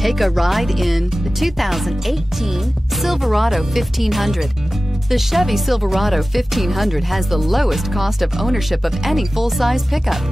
Take a ride in the 2018 Silverado 1500. The Chevy Silverado 1500 has the lowest cost of ownership of any full-size pickup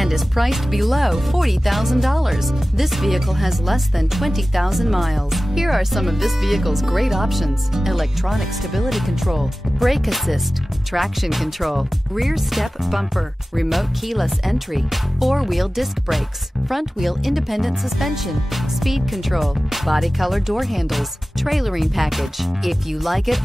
and is priced below $40,000. This vehicle has less than 20,000 miles. Here are some of this vehicle's great options. Electronic stability control, brake assist, traction control, rear step bumper, remote keyless entry, four-wheel disc brakes, front wheel independent suspension, speed control, body color door handles, trailering package. If you like it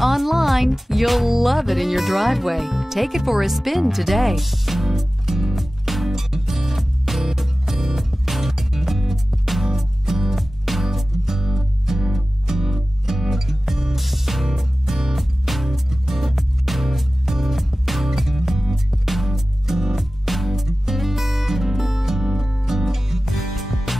online, you'll love it in your driveway. Take it for a spin today.